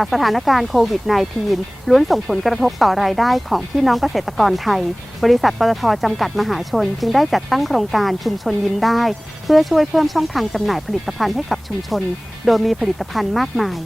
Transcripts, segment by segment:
จากสถานการณ์โควิด -19 ล้วนส่งผลกระทบต่อรายได้ของพี่น้องเกษตรกรไทย บริษัทปตทจำกัดมหาชน จึงได้จัดตั้งโครงการชุมชนยิ้มได้ เพื่อช่วยเพิ่มช่องทางจำหน่ายผลิตภัณฑ์ให้กับชุมชน โดยมีผลิตภัณฑ์มากมาย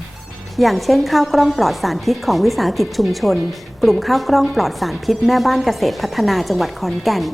อย่างเช่นข้าวกล้องปลอดสารพิษของวิสาหกิจชุมชน กลุ่มข้าวกล้องปลอดสารพิษแม่บ้านเกษตรพัฒนาจังหวัดขอนแก่น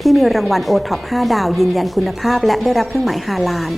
ที่มีรางวัลโอท็อป5ดาวยืนยันคุณภาพ และได้รับเครื่องหมายฮาลาล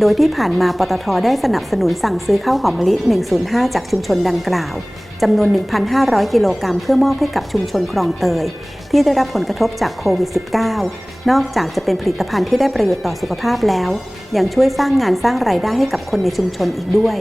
โดยที่ผ่านมาปตทได้สนับสนุนสั่งซื้อข้าวหอมมะลิ 105 จากชุมชนดังกล่าวจำนวน 1,500 กิโลกรัมเพื่อมอบให้กับชุมชนคลองเตย ที่ได้รับผลกระทบจากโควิด -19 นอกจากจะเป็นผลิตภัณฑ์ที่ได้ประโยชน์ต่อสุขภาพแล้ว ยังช่วยสร้างงานสร้างรายได้ให้กับคนในชุมชนอีกด้วย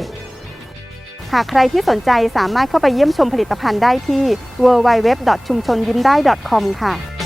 หากใครที่สนใจสามารถเข้าไปเยี่ยมชมผลิตภัณฑ์ได้ที่ www. ชุมชนยิ้มได้ .com ค่ะ